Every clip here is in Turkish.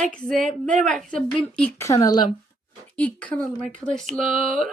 Herkese merhaba arkadaşlar. Benim ilk kanalım. İlk kanalım arkadaşlar. Aa,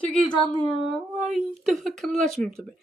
çok heyecanlıyım. Ay, ilk defa kanal açmıyorum tabii.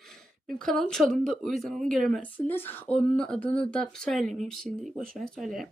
Benim kanalım çalındı. O yüzden onu göremezsiniz. Onun adını da söylemeyeyim şimdi. Boş ver söylerim.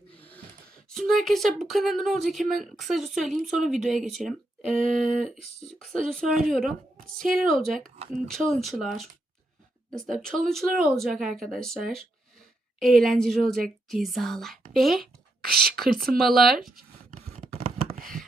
Şimdi arkadaşlar bu kanalda ne olacak hemen kısaca söyleyeyim. Sonra videoya geçelim. Ee, kısaca söylüyorum. Şeyler olacak. Challenge'lar. Diyeyim? Challenge'lar olacak arkadaşlar eğlenceli olacak cezalar ve kışkırtmalar.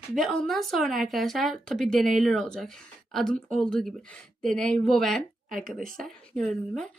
Ve ondan sonra arkadaşlar tabi deneyler olacak. Adım olduğu gibi. Deney Woven arkadaşlar. Gibi.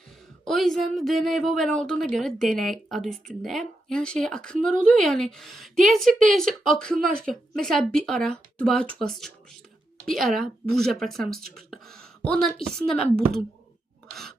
O yüzden de deney Woven olduğuna göre deney adı üstünde. Yani şey akımlar oluyor yani. Değişik değişik akımlar çıkıyor. Mesela bir ara Dubai çikolatası çıkmıştı. Bir ara burcu yaprak sarması çıkmıştı. Onların ikisini de ben buldum.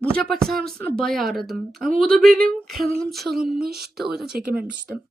Bu yaprak sarmasını bayağı aradım. Ama o da benim kanalım çalınmıştı. O yüzden çekememiştim.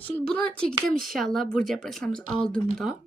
Şimdi buna çekeceğim inşallah. Burcu yaprak sarması aldığımda.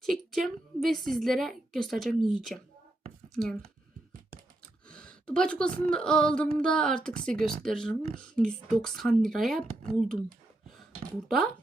Çekeceğim ve sizlere göstereceğim yiyeceğim. Yani. Dubai çikolatasını da aldığımda artık size gösteririm. 190 liraya buldum. Burada.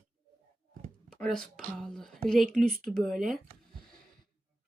Orası pahalı. Renkli üstü böyle.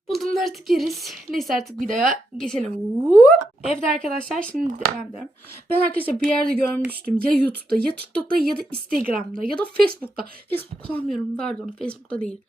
Buldum artık yeriz. Neyse artık videoya geçelim. Whoop. Evet arkadaşlar şimdi devam edelim. Ben arkadaşlar bir yerde görmüştüm. Ya YouTube'da ya TikTok'ta ya da Instagram'da ya da Facebook'ta. Facebook kullanmıyorum pardon. Facebook'ta değil.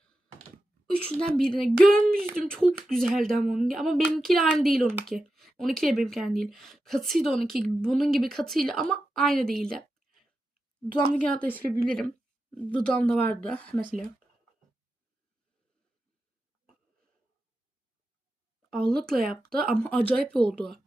Üçünden birine görmüştüm. Çok güzeldi ama onunki. Ama benimkiyle aynı değil onunki. Onunkiyle benimki aynı değil. Katıydı onunki. Bunun gibi katıyla ama aynı değildi. Dudağımdaki hatta silebilirim. Dudağımda vardı mesela. Allıkla yaptı ama acayip oldu.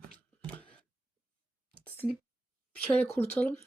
Silip şöyle kurutalım.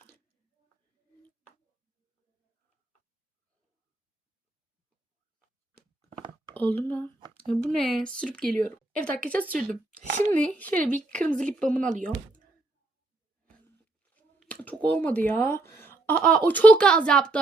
Oldu mu? Ya bu ne? Sürüp geliyorum. Evet arkadaşlar sürdüm. Şimdi şöyle bir kırmızı lip balmını alıyor. Çok olmadı ya. Aa o çok az yaptı.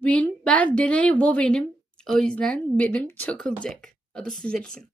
Ben, ben deney bu benim. O yüzden benim çok olacak. O da sizler için.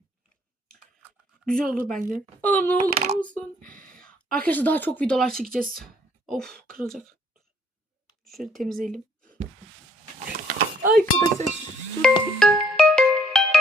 Güzel olur bence. Aa ne olur olsun. Arkadaşlar daha çok videolar çekeceğiz. Of kırılacak. Şöyle temizleyelim. Arkadaşlar. şu-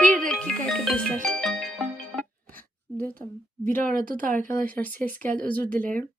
Bir dakika arkadaşlar. De, tamam. Bir arada da arkadaşlar ses geldi. Özür dilerim.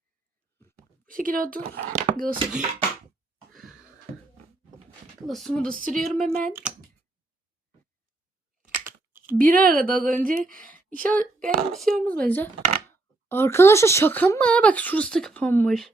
Bu şekilde oldu. Gloss'u. Gloss'umu da sürüyorum hemen. Bir arada az önce İnşallah yani bir şey olmaz bence. Arkadaşlar şaka mı? Bak şurası da kapanmış.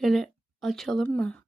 Şöyle açalım mı?